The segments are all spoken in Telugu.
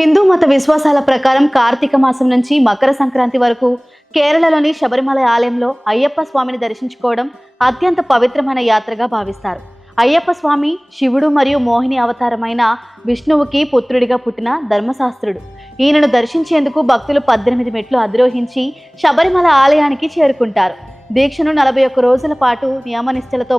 హిందూ మత విశ్వాసాల ప్రకారం కార్తీక మాసం నుంచి మకర సంక్రాంతి వరకు కేరళలోని శబరిమల ఆలయంలో అయ్యప్ప స్వామిని దర్శించుకోవడం అత్యంత పవిత్రమైన యాత్రగా భావిస్తారు. అయ్యప్ప స్వామి శివుడు మరియు మోహిని అవతారమైన విష్ణువుకి పుత్రుడిగా పుట్టిన ధర్మశాస్త్రుడు. ఈయనను దర్శించేందుకు భక్తులు పద్దెనిమిది మెట్లు అధిరోహించి శబరిమల ఆలయానికి చేరుకుంటారు. దీక్షను నలభై ఒక్క రోజుల పాటు నియమనిష్టలతో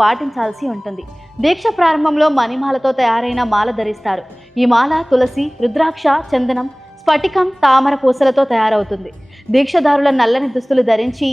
పాటించాల్సి ఉంటుంది. దీక్ష ప్రారంభంలో మణిమాలతో తయారైన మాల ధరిస్తారు. ఈ మాల తులసి రుద్రాక్ష చందనం స్ఫటికం తామర పూసలతో తయారవుతుంది. దీక్షదారుల నల్లని దుస్తులు ధరించి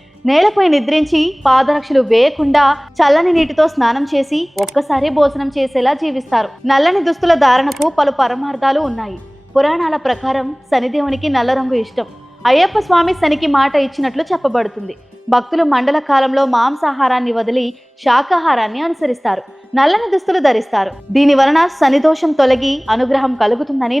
నేలపై నిద్రించి పాదరక్షలు వేయకుండా చల్లని నీటితో స్నానం చేసి ఒక్కసారి భోజనం చేసేలా జీవిస్తారు. నల్లని దుస్తుల ధారణకు పలు పరమార్థాలు ఉన్నాయి. పురాణాల ప్రకారం శనిదేవునికి నల్ల రంగు ఇష్టం. అయ్యప్ప స్వామి శనికి మాట ఇచ్చినట్లు చెప్పబడుతుంది. భక్తులు మండల కాలంలో మాంసాహారాన్ని వదిలి శాకాహారాన్ని అనుసరిస్తారు. నల్లని దుస్తులు ధరిస్తారు. దీని వలన శనిదోషం తొలగి అనుగ్రహం కలుగుతుందని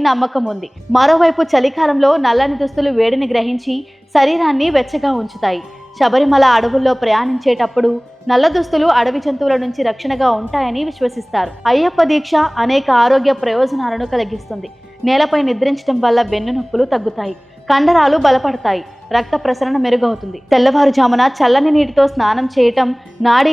నమ్మకం ఉంది. మరోవైపు చలికాలంలో నల్లని దుస్తులు వేడిని గ్రహించి శరీరాన్ని వెచ్చగా ఉంచుతాయి. శబరిమల అడవుల్లో ప్రయాణించేటప్పుడు నల్ల దుస్తులు అడవి జంతువుల నుంచి రక్షణగా ఉంటాయని విశ్వసిస్తారు. అయ్యప్ప దీక్ష అనేక ఆరోగ్య ప్రయోజనాలను కలిగిస్తుంది. నేలపై నిద్రించడం వల్ల వెన్ను నొప్పులు తగ్గుతాయి. కండరాలు బలపడతాయి. రక్త ప్రసరణ మెరుగవుతుంది. తెల్లవారుజామున చల్లని నీటితో స్నానం చేయటం నాడీ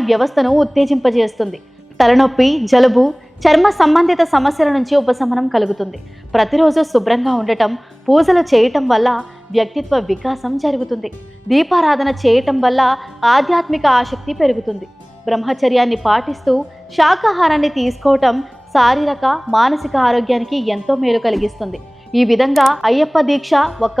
వ్యవస్థను ఉత్తేజింపజేస్తుంది. తలనొప్పి జలుబు చర్మ సంబంధిత సమస్యల నుంచి ఉపశమనం కలుగుతుంది. ప్రతిరోజు శుభ్రంగా ఉండటం పూజలు చేయటం వల్ల వ్యక్తిత్వ వికాసం జరుగుతుంది. దీపారాధన చేయటం వల్ల ఆధ్యాత్మిక ఆసక్తి పెరుగుతుంది. బ్రహ్మచర్యాన్ని పాటిస్తూ శాకాహారాన్ని తీసుకోవటం శారీరక మానసిక ఆరోగ్యానికి ఎంతో మేలు కలిగిస్తుంది. ఈ విధంగా అయ్యప్ప దీక్ష ఒక్క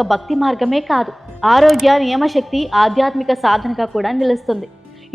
భక్తి మార్గమే కాదు. ఆరోగ్య నియమశక్తి ఆధ్యాత్మిక సాధనగా కూడా నిలుస్తుంది.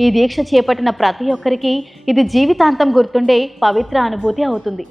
ఈ దీక్ష చేపట్టిన ప్రతి ఒక్కరికి ఇది జీవితాంతం గుర్తుండే పవిత్ర అనుభూతి అవుతుంది.